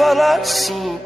falar sim.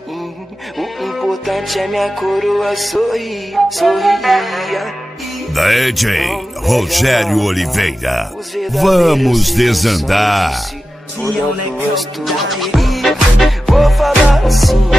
O importante é minha coroa sorrir, sorrir. DJ Rogério Oliveira. Vamos desandar. Vou falar assim.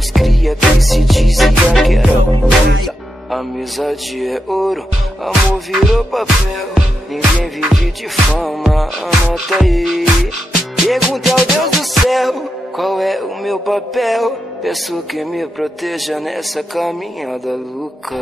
Os cria que se que era coisa. Amizade é ouro, amor virou papel. Ninguém vive de fama, anota aí. Pergunte ao Deus do céu qual é o meu papel. Peço que me proteja nessa caminhada louca.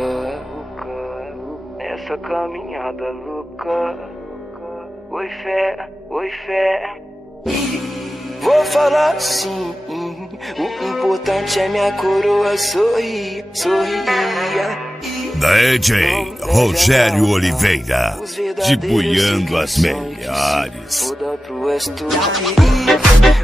Nessa caminhada louca. Oi, fé, oi, fé. Vou falar sim. O importante é minha coroa sorrir, sorria. DJ Rogério Oliveira, debulhando as melhores. É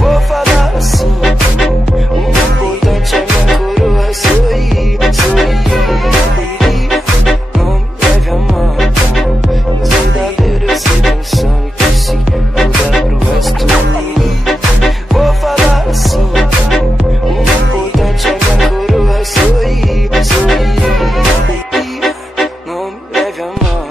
Vou falar assim, o importante